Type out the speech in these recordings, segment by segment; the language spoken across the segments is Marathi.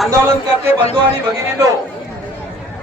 आंदोलन करते बंधू आणि भगिनींनो.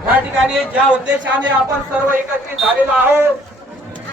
या ठिकाणी ज्या उद्देशाने आपण सर्व एकत्रित झालेलो आहोत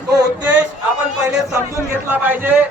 तो उद्देश आपण पहिले समजून घेतला पाहिजे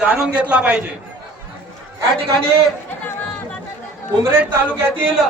जाणून घेतला पाहिजे. या ठिकाणी उमरेड तालुक्यातील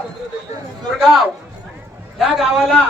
सुरगाव या गावाला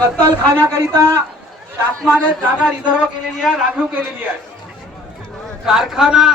कत्तलखान्याकरिता शासनाने जागा रिझर्व केलेली आहे राखीव केलेली आहे. कारखाना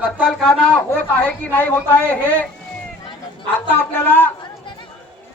कत्तलखाना होत आहे की नाही होत आहे हे आता आपल्याला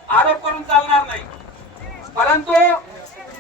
आरोप करून चालणार नाही. परंतु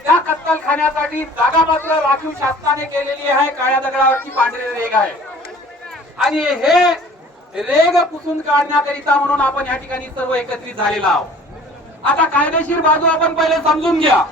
त्या कत्तलखान्यासाठी जागा मात्र राखीव शासनाने केलेली आहे. काळ्या दगडावरची पांढरी रेग आहे. आणि हे रेग पुसून काढण्याकरिता म्हणून आपण या ठिकाणी सर्व एकत्रित झालेलो आहोत. आता कायदेशीर बाजू आपण पहिले समजून घ्या.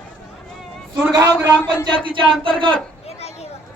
सुरगाव ग्रामपंचायतीच्या अंतर्गत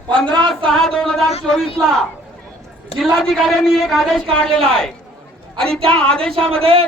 पंधरा सहा दोन हजार चोवीस ला जिल्हाधिकाऱ्यांनी एक आदेश काढलेला आहे. आणि त्या आदेशामध्ये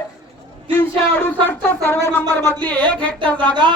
तीनशे अडुसष्ट सर्वे नंबर मधली एक हेक्टर जागा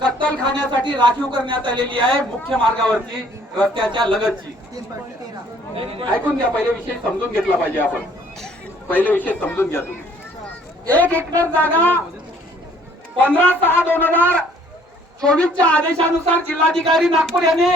कत्तलखान्यासाठी राखीव करण्यात आलेली आहे मुख्य मार्गावरची रस्त्याच्या लगतची. ऐकून घ्या पहिले विषय समजून घेतला पाहिजे आपण. पहिले विषय समजून घ्या तुम्ही. एक हेक्टर जागा पंधरा सहा दोन हजार चोवीसच्या आदेशानुसार जिल्हाधिकारी नागपूर यांनी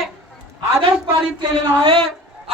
आदेश पारित केलेला आहे.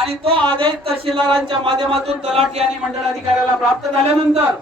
आणि तो आदेश तहसीलदारांच्या माध्यमातून तलाठी आणि मंडळ अधिकाऱ्याला प्राप्त झाल्यानंतर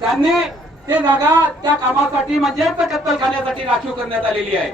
त्यांनी ते जागा त्या कामासाठी म्हणजेच कत्तलखान्यासाठी राखीव करण्यात आलेली आहे.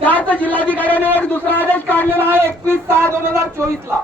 त्याच जिल्हाधिकाऱ्याने एक दुसरा आदेश काढलेला आहे एकवीस सहा दोन हजार चोवीस ला.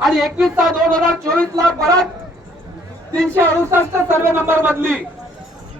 आणि एकवीस सहा दोन हजार चोवीस ला परत तीनशे अडुसष्ट सर्वे नंबर मधली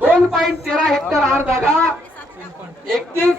दोन पॉईंट तेरा हेक्टर आर जागा एकतीस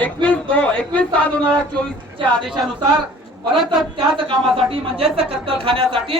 एकवीस दो एकवीस सहा दोन हजार चोवीसच्या आदेशानुसार परत त्याच कामासाठी म्हणजेच कत्तलखान्यासाठी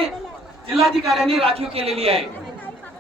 जिल्हाधिकाऱ्यांनी राखीव केलेली आहे.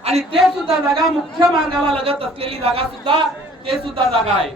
आणि ते सुद्धा जागा मुख्य मार्गाला लगत असलेली जागा सुद्धा ते सुद्धा जागा आहे.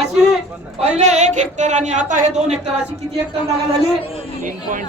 अशी पहिले एक हेक्टर आणि आता हे दोन हेक्टर अशी किती हेक्टर जागा झाली?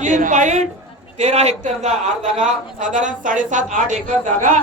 तीन पॉईंट तेरा हेक्टर जागा साधारण साडेसात आठ एकर जागा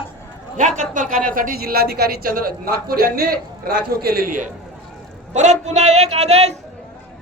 या कत्तलखान्यासाठी जिल्हाधिकारी चंद्र नागपूर यांनी राखीव केलेली आहे. परत पुन्हा एक आदेश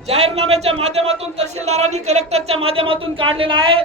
जाहीरनाम्याच्या माध्यमातून तहसीलदारांनी कलेक्टरच्या माध्यमातून काढलेला आहे.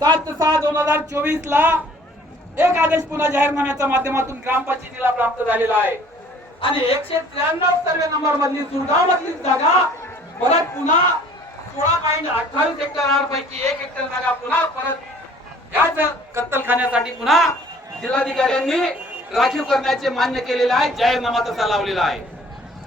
सात सहा दोन हजार चोवीस ला एक आदेश पुन्हा जाहीरनाम्याच्या माध्यमातून ग्रामपंचायतीला प्राप्त झालेला आहे. आणि एकशे त्र्याण्णव सर्वे नंबर मधली सुरगाव मधली जागा परत पुन्हा सोळा पॉईंट अठ्ठावीस हेक्टर पैकी एक हेक्टर जागा पुन्हा परत याच कत्तलखान्यासाठी पुन्हा जिल्हाधिकाऱ्यांनी राखीव करण्याचे मान्य केलेले आहे जाहीरनामा तसा लावलेला आहे.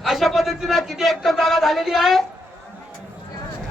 अशा पद्धतीनं किती हेक्टर जागा झालेली आहे?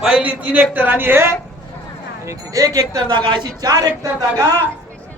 पहिली तीन हेक्टर आणि हे एक हेक्टर जागा अशी चार हेक्टर जागा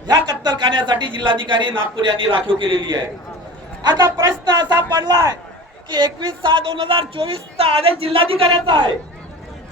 ह्या कत्तलखान्यासाठी जिल्हाधिकारी नागपूर यांनी राखीव केलेली आहे. आता प्रश्न असा पडलाय की एकवीस सहा दोन हजार चोवीस चा आदेश जिल्हाधिकाऱ्याचा आहे.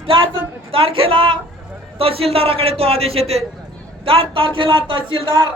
त्याच तारखेला तहसीलदाराकडे तो आदेश येते. त्याच तारखेला तहसीलदार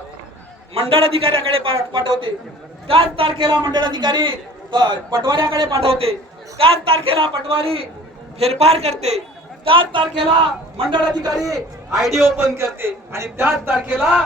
मंडळ अधिकाऱ्याकडे पाठवते. त्याच तारखेला मंडळ अधिकारी पटवाऱ्याकडे पाठवते. त्याच तारखेला पटवारी फेरफार करते. त्याच तारखेला मंडळ अधिकारी आयडी ओपन करते. आणि त्याच तारखेला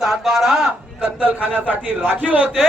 सातबारा कत्तलखान्यासाठी राखीव होते.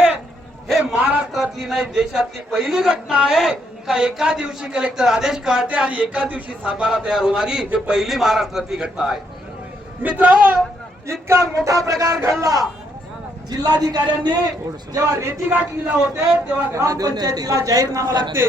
हे महाराष्ट्रातली नाही देशातली पहिली घटना आहे का एका दिवशी कलेक्टर आदेश काढते आणि एका दिवशी सातबारा तयार होणारी ही पहिली महाराष्ट्रातली घटना आहे. मित्र इतका मोठा प्रकार घडला. जिल्हाधिकाऱ्यांनी जेव्हा रेती लिहिला होते तेव्हा ग्रामपंचायतीला जाहीरनामा लागते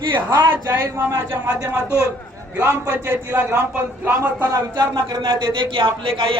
की हा जाहीरनाम्याच्या माध्यमातून ग्रामपंचायतीला ग्रामपं ग्रामस्थांना विचारणा करण्यात येते की आपले काही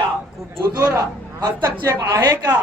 हुजूर हस्तक्षेप आहे का?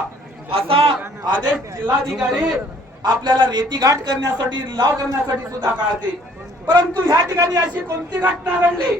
असा आदेश जिल्हाधिकारी आपल्याला रेती घाट करण्यासाठी लाव करण्यासाठी सुद्धा काढते. परंतु ह्या ठिकाणी अशी कोणती घटना घडली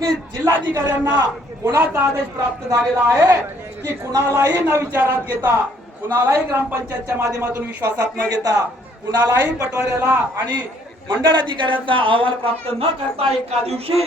की जिल्हाधिकाऱ्यांना कुणाचा आदेश प्राप्त झालेला आहे की कुणालाही न विचारात घेता कुणालाही ग्रामपंचायतच्या माध्यमातून विश्वासात न घेता कुणालाही पटवाऱ्याला आणि मंडळ अधिकाऱ्यांचा अहवाल प्राप्त न करता एका दिवशी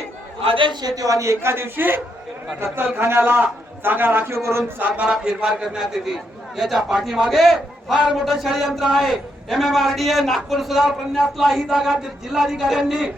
आदेश येतो आणि एका दिवशी कत्तलखान्याला जागा राखीव करून सातबारा फेरफार करण्यात येते. याच्या पाठीमागे फार मोठं षडयंत्र आहे. M M R D A Nagpur सुधार प्रन्यासला ही जागा जिल्हाधिकाऱ्यांनी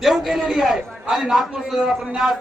देऊ केलेली आहे. आणि नागपूर सुधार प्रन्यास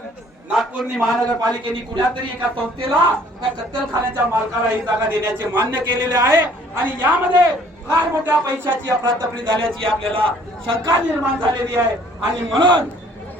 नागपूरनी महानगरपालिकेने कुण्यातरी एका संस्थेला त्या कत्तलखान्याच्या मालकाला ही जागा देण्याचे मान्य केलेले आहे. आणि यामध्ये फार मोठ्या पैशाची अफरातफरी झाल्याची आपल्याला शंका निर्माण झालेली आहे. आणि म्हणून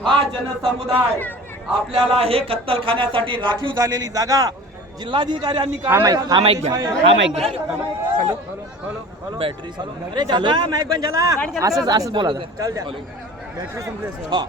हा जनसमुदाय आपल्याला हे कत्तलखान्यासाठी राखीव झालेली जागा जिल्हाधिकाऱ्यांनी हा हा हा बोला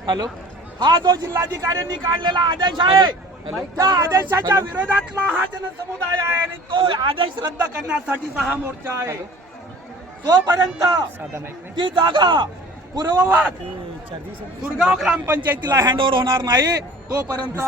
हॅलो. हा जो जिल्हाधिकाऱ्यांनी काढलेला आदेश आहे त्या आदेशाच्या विरोधातला हा जनसमुदाय आहे आणि तो आदेश रद्द करण्यासाठीचा हा मोर्चा आहे. नाही. ती जागा पूर्ववत. सुरगाव ग्रामपंचायतीला हँडओव्हर होणार नाही. तोपर्यंत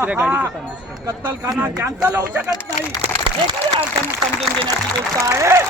कत्तलखाना कॅन्सल होऊ शकत नाही. हे खऱ्या अर्थाने समजून घेण्याची गोष्ट आहे.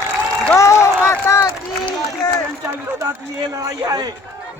जिल्हाधिकाऱ्यांच्या विरोधात ही लढाई आहे.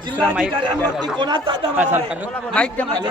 जिल्हाधिकाऱ्यांवरती कोणाचा दबाव आहे?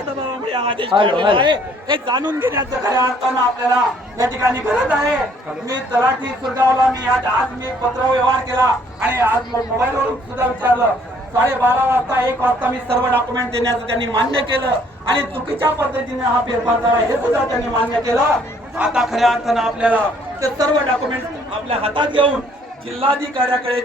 दबावामुळे हा आदेश काढलेला आहे. हे जाणून घेण्याचं खऱ्या अर्थानं आपल्याला. या ठिकाणी गरज आहे. मी तलाठी सुरगावला मी आज आज मी पत्र व्यवहार केला आणि आज मोबाईलवरून सुद्धा विचारलं. साडेबारा वाजता एक वाजता मी सर्व डॉक्युमेंट देण्याचं त्यांनी मान्य केलं आणि चुकीच्या पद्धतीने हा फेरफार झाला हे सुद्धा त्यांनी मान्य केलं. आता खऱ्या अर्थानं आपल्याला ते सर्व डॉक्युमेंट आपल्या हातात घेऊन जिल्हाधिकाऱ्याकडे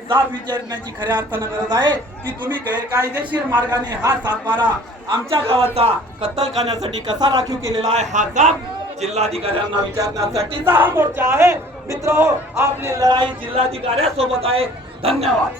जाब विचारण्याची खऱ्या अर्थानं गरज आहे की तुम्ही गैरकायदेशीर मार्गाने हा सातबारा आमच्या गावाचा कत्तल करण्यासाठी कसा राखीव केलेला आहे हा जाब जिल्हाधिकाऱ्यांना विचारण्यासाठीचा हा मोर्चा आहे. मित्र हो, आपली लढाई जिल्हाधिकाऱ्यासोबत आहे. धन्यवाद.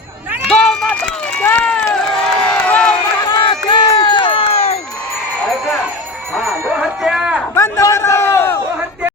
हा गोहत्या